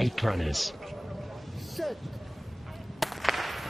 eight runners.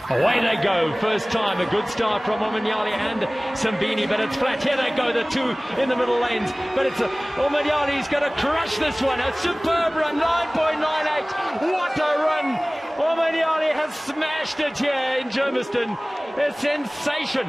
Away they go, first time, a good start from Omanyala and Simbine, but it's flat. Here they go, the two in the middle lanes, but it's uh, Omanyala's going to crush this one. A superb run, 9.98. What a run! Omanyala has smashed it here in Germiston. A sensation.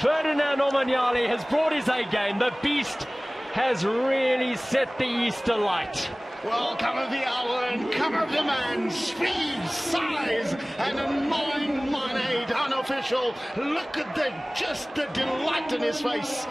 Ferdinand Omanyala has brought his A game. The beast has really set the Easter light. Well, come of the hour and come of the man, speed, size, and a nine eight unofficial. Look at the just the delight in his face.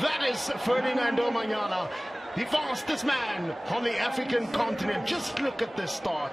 That is Ferdinand Omanyala. The fastest man on the African continent. Just look at this start.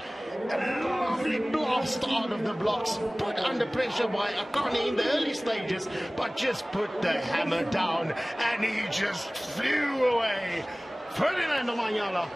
A lovely blast out of the blocks, put under pressure by Akani in the early stages, but just put the hammer down and he just flew away. Ferdinand Omanyala.